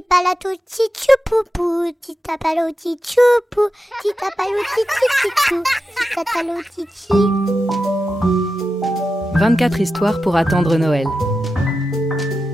palato tichupupu, titapalo tichupu, titapalo tichichichou, titatalo tichi. 24 histoires pour attendre Noël.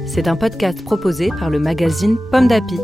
C'est un podcast proposé par le magazine Pomme d'Api.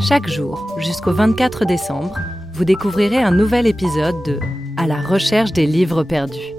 Chaque jour, jusqu'au 24 décembre, vous découvrirez un nouvel épisode de À la recherche des livres perdus.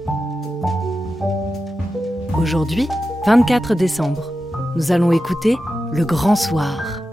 Aujourd'hui, 24 décembre, nous allons écouter Le Grand Soir.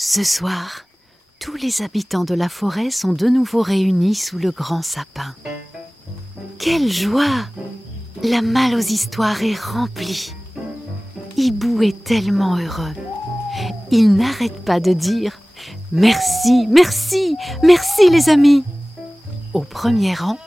Ce soir, tous les habitants de la forêt sont de nouveau réunis sous le grand sapin. Quelle joie La malle aux histoires est remplie. Hibou est tellement heureux. Il n'arrête pas de dire Merci, merci, merci les amis. Au premier rang,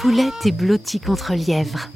Poulette est blottie contre Lièvre.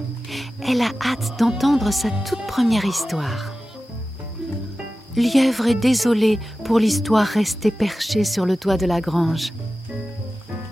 Elle a hâte d'entendre sa toute première histoire. Lièvre est désolé pour l'histoire restée perchée sur le toit de la grange.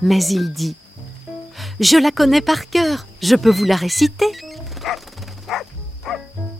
Mais il dit Je la connais par cœur, je peux vous la réciter.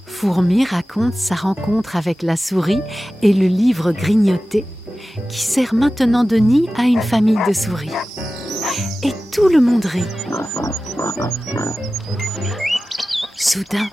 Fourmi raconte sa rencontre avec la souris et le livre grignoté qui sert maintenant de nid à une famille de souris. Et tout le monde rit. Soudain,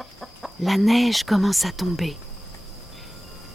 la neige commence à tomber.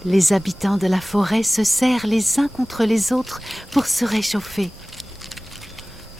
Les habitants de la forêt se serrent les uns contre les autres pour se réchauffer.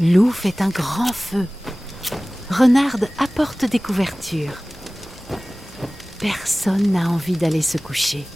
Loup fait un grand feu. Renarde apporte des couvertures. Personne n'a envie d'aller se coucher.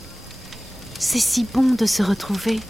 C'est si bon de se retrouver.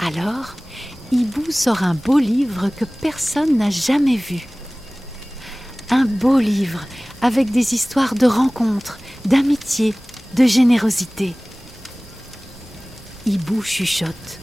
Alors, Hibou sort un beau livre que personne n'a jamais vu. Un beau livre avec des histoires de rencontres, d'amitié, de générosité. Hibou chuchote.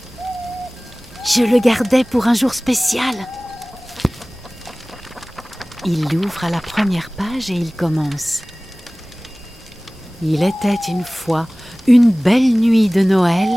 Je le gardais pour un jour spécial. Il l'ouvre à la première page et il commence. Il était une fois une belle nuit de Noël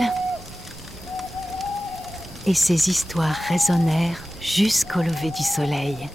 et ces histoires résonnèrent jusqu'au lever du soleil.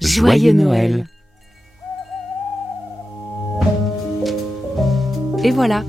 Joyeux Noël. Et voilà,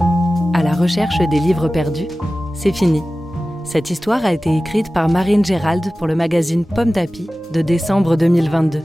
à la recherche des livres perdus, c'est fini. Cette histoire a été écrite par Marine Gérald pour le magazine Pomme d'Api de décembre 2022.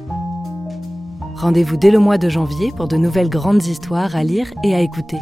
Rendez-vous dès le mois de janvier pour de nouvelles grandes histoires à lire et à écouter.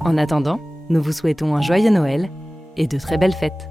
En attendant, nous vous souhaitons un joyeux Noël et de très belles fêtes.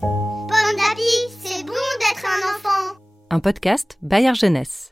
Pomme d'api, c'est bon d'être un enfant. Un podcast Bayard Jeunesse.